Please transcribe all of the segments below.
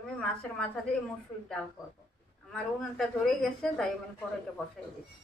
আমি মাছের মাথা দিয়ে মুসুর ডাল করব। আমার উনুনটা ধরে গেছে, তাই আমি কড়াইটা বসাই দিচ্ছি।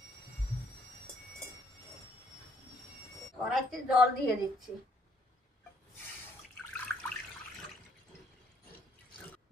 কড়াইতে জল দিয়ে দিচ্ছি।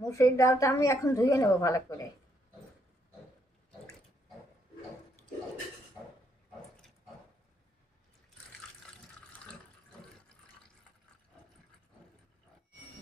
মুসুর ডালটা আমি এখন ধুয়ে নেব ভালো করে।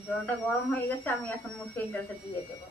জলটা গরম হয়ে গেছে, আমি এখন মুসুরির ডালটা দিয়ে দেবো।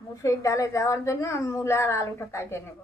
মুসুরির ডালে দেওয়ার জন্য আমি মূলা আর আলুটা কাটে নেব।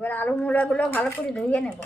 এবার আলু মূলাগুলো ভালো করে ধুয়ে নেব।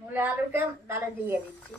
মূলা আলুটা ডালে দিয়ে দিচ্ছি।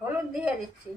হলুদ দিয়ে দিচ্ছি,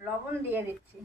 লবণ দিয়ে দিচ্ছি,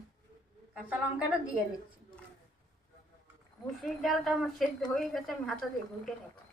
কাঁচা লঙ্কাটা দিয়ে দিচ্ছি। মুসুরির ডালটা আমার সেদ্ধ হয়ে গেছে, আমি হাতা দিয়ে ঘুটে নেব।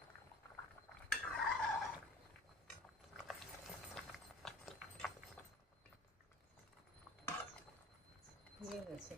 হয়ে গেছে।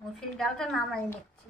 মুসুরির ডালটা নামাই নিচ্ছি।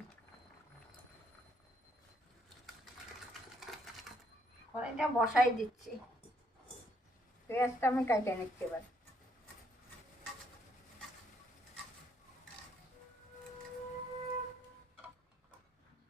কড়াইটা বসাই দিচ্ছি। পেঁয়াজটা আমি কাটে নিচ্ছি এবার।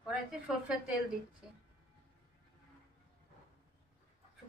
কড়াইতে সর্ষের তেল দিচ্ছি।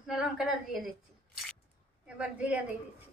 শুকনো লঙ্কাটা দিয়ে দিচ্ছি। এবার জিরা দিয়ে দিচ্ছি।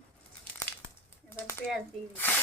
এবার পেঁয়াজ দিয়ে দিচ্ছি।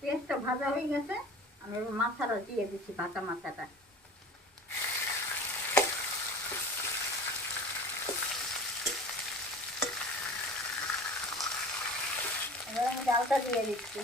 পেঁয়াজটা ভাজা হয়ে গেছে, আমি মাথাটা দিয়ে দিচ্ছি ভাজা মাথাটা। এবার আমি ডালটা দিয়ে দিচ্ছি।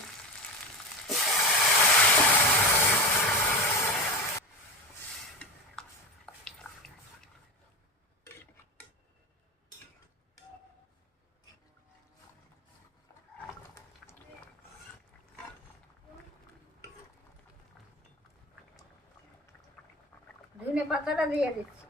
ধনে পাতাটা দিয়ে দিচ্ছি।